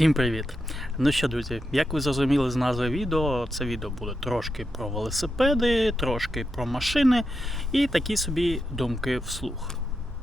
Всім привіт! Ну що, друзі, як ви зрозуміли з назви відео, це відео буде трошки про велосипеди, трошки про машини і такі собі думки вслух.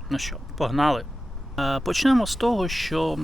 Ну що, погнали? Е, Почнемо з того, що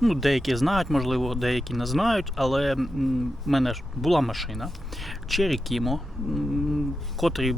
ну, деякі знають, можливо, деякі не знають, але в мене ж була машина Cherry котрий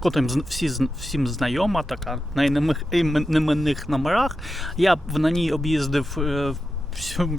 котрим всі, всім знайома, така на іменних- номерах. Я на ній об'їздив е,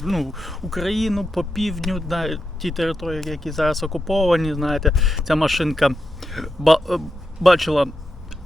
ну, Україну по півдню, на ті території, які зараз окуповані. Знаєте, ця машинка е, бачила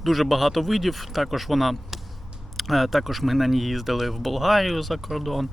дуже багато видів. Також вона. е, Також ми на ній їздили в Болгарію за кордон.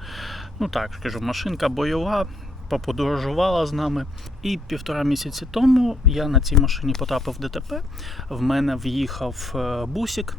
Ну так, скажу, машинка бойова, поподорожувала з нами. І півтора місяці тому я на цій машині потрапив в ДТП. В мене в'їхав е, бусик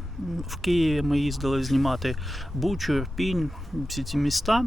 в Києві. Ми їздили знімати Бучу, Ірпінь, всі ці міста.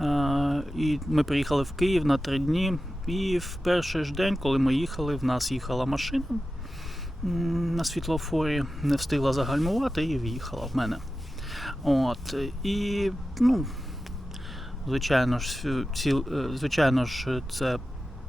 Е, І ми приїхали в Київ на три дні. І в перший ж день, коли ми їхали, в нас їхала машина на світлофорі, не встигла загальмувати і в'їхала в мене. От. І, ну, звичайно ж, ці, е, звичайно ж, це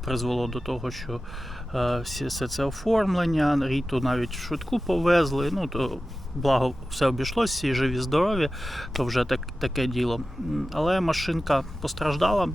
призвело до того, що е, все це оформлення, Ріту навіть в швидку повезли. Ну, то благо все обійшлося, всі живі, здорові, то вже так, таке діло. Але машинка постраждала.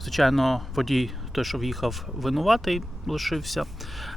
Звичайно, водій, той, що в'їхав, винуватий лишився.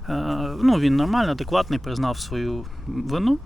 Е, Ну, він нормальний, адекватний, признав свою вину.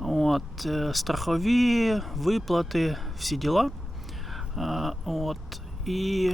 От, е, страхові, виплати, всі діла. Е, От, і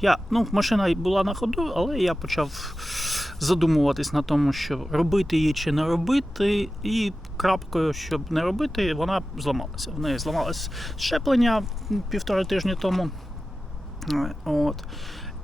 я, ну, машина була на ходу, але я почав задумуватись на тому, що робити її чи не робити, і крапкою, щоб не робити, вона зламалася. В неї зламалось щеплення півтора тижні тому. От.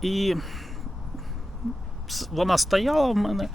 І вона стояла в мене,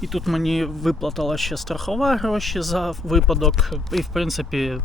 і тут мені виплатила ще страхова гроші за випадок. І, в принципі,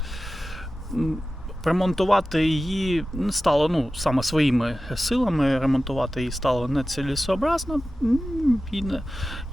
ремонтувати її стало, ну, саме своїми силами ремонтувати її стало нецілесообразно. М,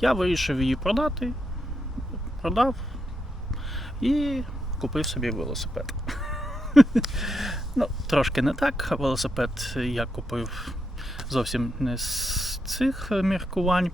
я вирішив її продати, продав і купив собі велосипед. Ну, трошки не так. Велосипед я купив зовсім не з цих міркувань,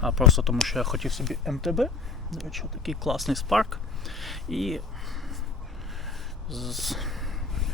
а просто тому, що я хотів собі МТБ. До речі, такий класний спарк. І з...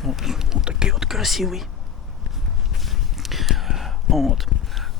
от, от такий от красивий. От.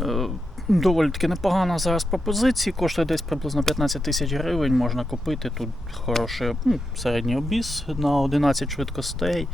Е, Доволі таки непогана зараз пропозиції, коштує десь приблизно 15 тисяч гривень. Можна купити тут хороший ну, середній обіз на 11 швидкостей.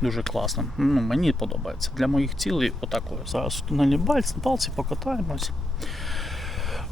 Дуже класно. Ну, мені подобається. Для моїх цілей отакою. Зараз на пальці, палці покатаємось.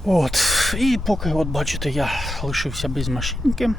От. І поки, от бачите, я лишився без машинки.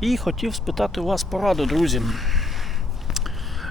І хотів спитати у вас пораду, друзі.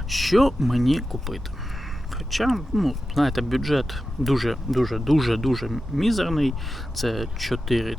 Що мені купити? Хоча, ну, знаєте, бюджет дуже, дуже, дуже, дуже мізерний. Це 4-5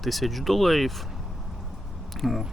тисяч доларів. От.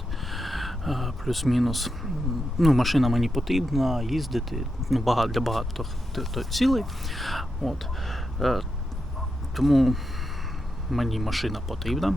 Е, Плюс-мінус. Ну, машина мені потрібна, їздити ну, багато, для багато хто цілей. От. Е, Тому мені машина потрібна.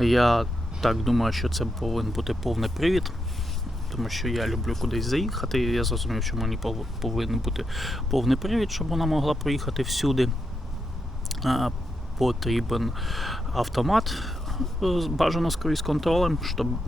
Е, Я так думаю, що це повинен бути повний привід тому що я люблю кудись заїхати. Я зрозумів, що мені повинен бути повний привід, щоб вона могла проїхати всюди. Потрібен автомат е, бажано з круїз контролем,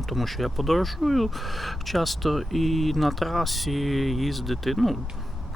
тому що я подорожую часто і на трасі їздити ну,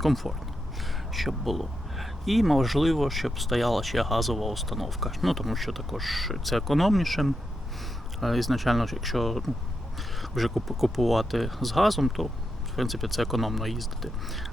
комфортно, щоб було. І можливо, щоб стояла ще газова установка. Ну тому що також це економніше. Ізначально, якщо ну, вже купувати з газом, то в принципі це економно їздити,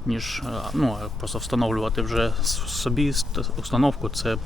ніж е, ну, просто встановлювати вже собі установку. Це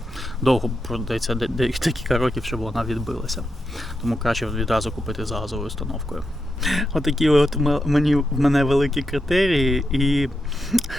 довго продається де- де- декілька років, щоб вона відбилася. Тому краще відразу купити з газовою установкою. Отакі от м- мені в мене великі критерії і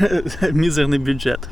мізерний бюджет.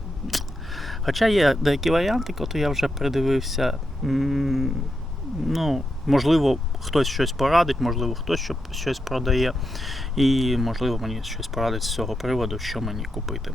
Хоча є деякі варіанти, котрі я вже придивився. Ну, можливо, хтось щось порадить, можливо, хтось що- щось продає, і можливо мені щось порадить з цього приводу, що мені купити.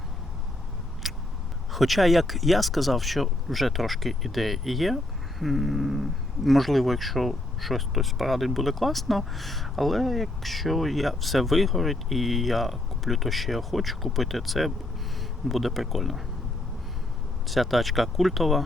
Хоча, як я сказав, що вже трошки ідей є, Можливо, якщо щось хтось порадить, буде класно. Але якщо я все вигорить і я куплю те, що я хочу купити, це буде прикольно. Ця тачка культова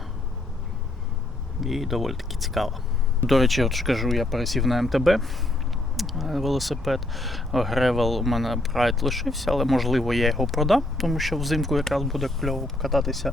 і доволі таки цікава. До речі, от ж кажу, я пересів на МТБ е, велосипед. Гревел у мене Pride лишився, але можливо я його продам, тому що взимку якраз буде кльово кататися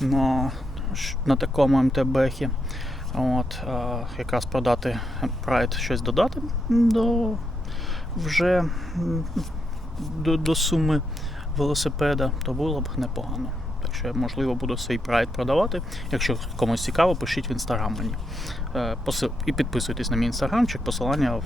на, на такому МТБ-хі. От, а, якраз продати Pride щось додати до вже до, до суми велосипеда, то було б непогано. Так я, можливо, буду свій Pride продавати. Якщо комусь цікаво, пишіть в інстаграм мені. Е, І підписуйтесь на мій інстаграмчик, посилання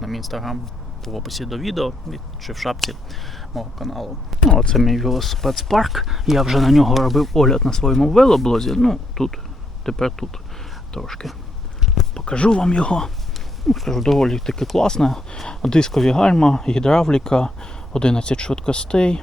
на мій інстаграм в описі до відео чи в шапці мого каналу. Ну, Оце мій велосипед Spark. Я вже на нього робив огляд на своєму велоблозі. Ну, тут, тепер тут трошки покажу вам його. Ну, скажу, доволі таки класно. Дискові гальма, гідравліка, 11 швидкостей.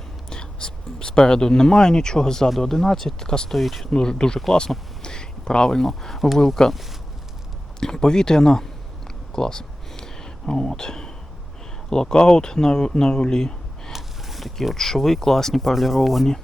Спереду немає нічого, ззаду 11 така стоїть. Дуже, дуже класно і правильно. Вилка повітряна. Клас. От. Локаут на, на рулі. Такі от шви класні, поліровані.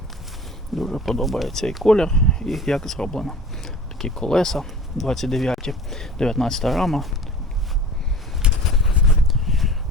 Дуже подобається і колір, і як зроблено. Такі колеса 29, 19 рама.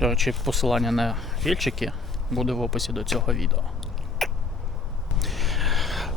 До речі, посилання на фільчики буде в описі до цього відео.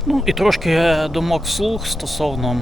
Ну і трошки думок вслух стосовно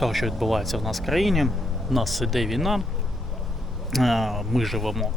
того, що відбувається в нас в країні. У нас іде війна. Е, Ми живемо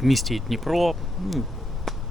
в місті Дніпро. Ну,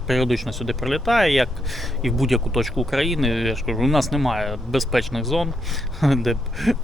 Періодично сюди прилітає, як і в будь-яку точку України. Я ж кажу, у нас немає безпечних зон, де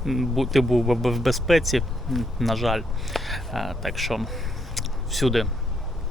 б ти був би в безпеці, на жаль. Е, Так що всюди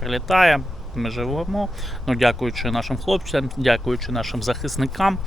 прилітає, ми живемо. Ну, дякуючи нашим хлопцям, дякуючи нашим захисникам.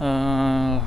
Е,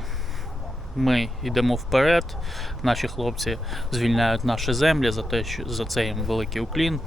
Ми йдемо вперед. Наші хлопці звільняють наші землі за те, що за це їм великий уклін,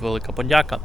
велика подяка.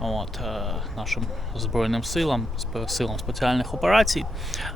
От, е, нашим Збройним силам, силам спеціальних операцій.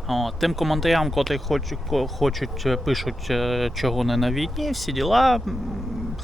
От, тим коментарям, котрі хочуть, хочуть, е, пишуть, чого не на війні, всі діла.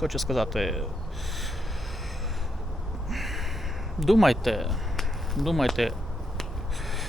Хочу сказати, думайте, думайте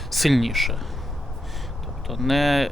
сильніше. Тобто не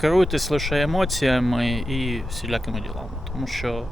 керуйтесь лише емоціями і всілякими ділами. Тому що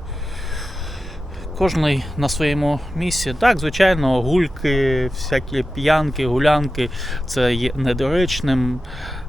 кожний на своєму місці. Так, звичайно, гульки, всякі п'янки, гулянки це є недоречним.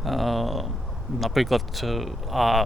Е, Наприклад, е, а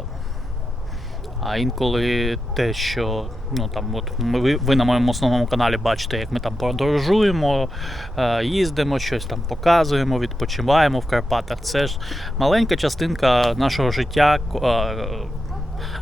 а інколи те, що ну там, от ми, ви, на моєму основному каналі бачите, як ми там подорожуємо, е, їздимо, щось там показуємо, відпочиваємо в Карпатах. Це ж маленька частинка нашого життя, е,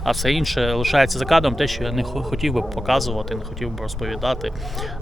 а все інше лишається за кадром, те, що я не хотів би показувати, не хотів би розповідати.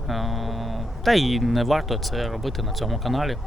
Е, Та й не варто це робити на цьому каналі.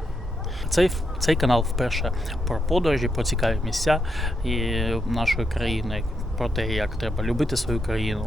Цей, цей канал вперше про подорожі, про цікаві місця і нашої країни, про те, як треба любити свою країну.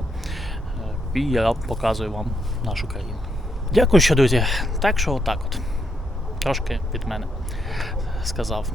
Е, І я показую вам нашу країну. Дякую, що друзі. Так що отак от. Трошки від мене сказав.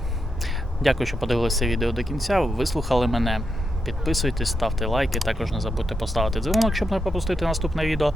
Дякую, що подивилися відео до кінця. Вислухали мене. Підписуйтесь, ставте лайки, також не забудьте поставити дзвінок, щоб не пропустити наступне відео.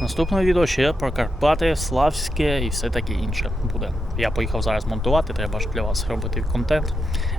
Наступне відео ще про Карпати, Славське і все таке інше буде. Я поїхав зараз монтувати, треба ж для вас робити контент.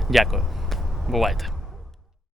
Дякую. Бувайте!